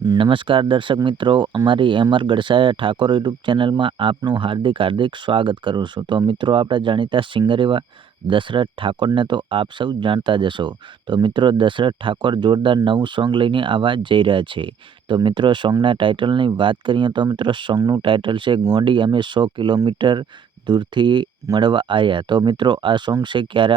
નમસ્કાર દર્શક મિત્રો, અમારી એમઆર ગડસાયા ઠાકોર યુટ્યુબ ચેનલમાં આપનું હાર્દિક હાર્દિક સ્વાગત કરું છું. તો મિત્રો, આપણે જાણીતા સિંગર એવા દશરથ ઠાકોરને તો આપ સૌ જાણતા જ હશો. તો મિત્રો, દશરથ ઠાકોર જોરદાર નવું સોંગ લઈને આવવા જઈ રહ્યા છે. તો મિત્રો, સોંગના ટાઇટલની વાત કરીએ તો મિત્રો, સોંગનું ટાઇટલ છે ગોંડી અમે સો કિલોમીટર દૂરથી મળવા આવ્યા તો મિત્રો, આ સોંગ છે ક્યારે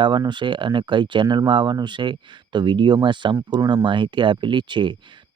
આવવાનું છે અને કઈ ચેનલમાં આવવાનું છે? તો વિડીયોમાં સંપૂર્ણ માહિતી આપેલી છે.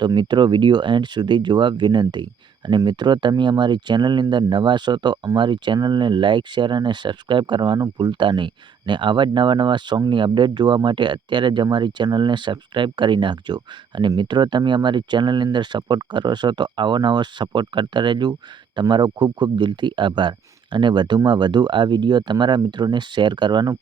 તો મિત્રો વીડિયો એન્ડ સુધી જોવા વિનંતી. અને મિત્રો, તમે અમારી ચેનલની અંદર નવા છો તો અમારી ચેનલને લાઇક શેર અને સબસ્ક્રાઈબ કરવાનું ભૂલતા નહીં. ને આવા જ નવા નવા સોંગની અપડેટ જોવા માટે અત્યારે જ અમારી ચેનલને સબસ્ક્રાઈબ કરી નાખજો. અને મિત્રો, તમે અમારી ચેનલની અંદર સપોર્ટ કરો છો તો આવો નવો સપોર્ટ કરતા રહેજો. તમારો ખૂબ ખૂબ દિલથી આભાર. અને વધુમાં વધુ આ વીડિયો તમારા મિત્રોને શેર કરવાનું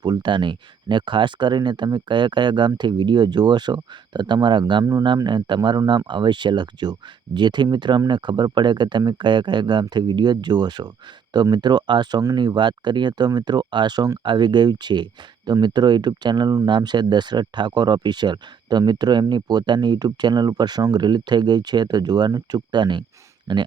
ભૂલતા નહીં. ને ખાસ કરીને તમે કયા કયા ગામથી વીડિયો જુઓ છો, તો તમારા ગામનું નામ ને તમારું નામ અવશ્ય લખજો. જેથી મિત્રો અમને ખબર પડે કે તમે કયા કયા ગામથી વીડિયો જુઓ છો. તો મિત્રો, આ સોંગની વાત કરીએ તો મિત્રો, આ સોંગ આવી ગયું છે. તો મિત્રો, યુટ્યુબ ચેનલનું નામ છે દશરથ ઠાકોર ઓફિશિયલ. તો મિત્રો, એમની પોતાની યુટ્યુબ ચેનલ ઉપર સોંગ રિલીઝ થઈ ગઈ છે, તો જોવાનું ચૂકતા નહીં. અને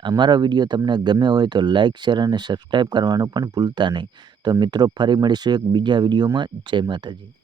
અમારો વીડિયો તમને ગમે હોય તો લાઇક શેર અને સબસ્ક્રાઈબ કરવાનું પણ ભૂલતા નહીં. તો મિત્રો, ફરી મળીશું એક બીજા વિડીયોમાં. જય માતાજી.